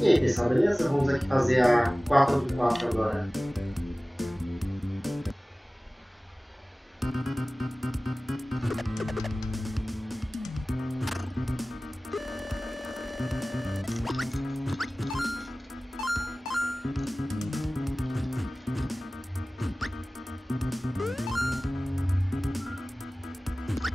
E aí pessoal, beleza? Vamos aqui fazer a 4x4 agora.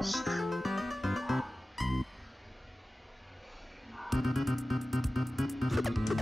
thank you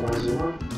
Só mais uma.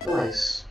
Então é isso.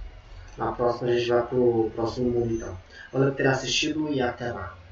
Na próxima a gente vai pro próximo mundo então. Valeu por ter assistido e até lá.